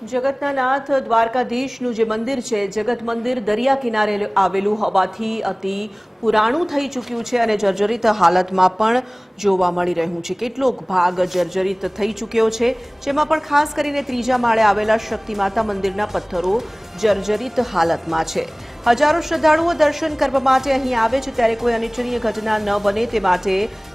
જગતના નાથ દ્વારકાધીશનું જે મંદિર છે, જગત મંદિર દરિયા કિનારે આવેલું હોવાથી અતિ પુરાણું થઈ ચૂક્યું છે અને જર્જરિત હાલતમાં પણ જોવા મળી રહ્યું છે. કેટલોક ભાગ જર્જરિત થઈ ચૂક્યો છે, જેમાં પણ ખાસ કરીને ત્રીજા માળે આવેલા શક્તિમાતા મંદિરના પથ્થરો જર્જરિત હાલતમાં છે. હજારો શ્રદ્ધાળુઓ દર્શન કરવા માટે અહીં આવે છે, ત્યારે કોઈ અનિચ્છનીય ઘટના ન બને તે માટે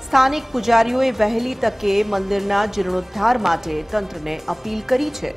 સ્થાનિક પૂજારીઓએ વહેલી તકે મંદિરના જીર્ણોદ્ધાર માટે તંત્રને અપીલ કરી છે.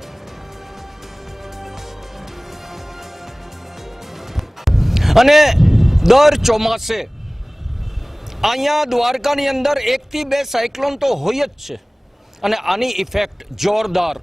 અને દર ચોમાસે અહીંયા દ્વારકાની અંદર એકથી બે સાયક્લોન તો હોય જ છે. અને આની ઇફેક્ટ જોરદાર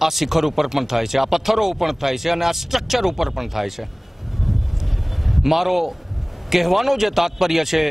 આ શિખર ઉપર પણ થાય છે, આ પથ્થરો ઉપર થાય છે અને આ સ્ટ્રક્ચર ઉપર પણ થાય છે. મારો કહેવાનો જે તાત્પર્ય છે,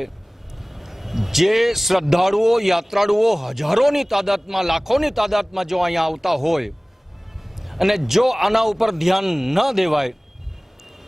જે શ્રદ્ધાળુઓ, યાત્રાળુઓ હજારોની તાદાદમાં, લાખોની તાદાદમાં જો અહીંયા આવતા હોય અને જો આના ઉપર ધ્યાન ન દેવાય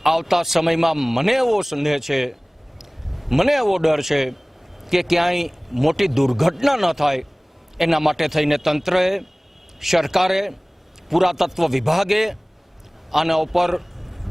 આવતા સમયમાં મને એવો સંદેહ છે, મને એવો ડર છે કે ક્યાંય મોટી દુર્ઘટના ન થાય. એના માટે થઈને તંત્રએ, સરકારે, પુરાતત્વ વિભાગે આના ઉપર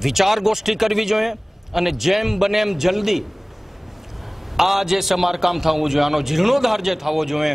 વિચાર ગોષ્ઠી કરવી જોઈએ અને જેમ બને એમ જલ્દી આ જે સમારકામ થવું જોઈએ, આનો જીર્ણોદ્ધાર જે થવો જોઈએ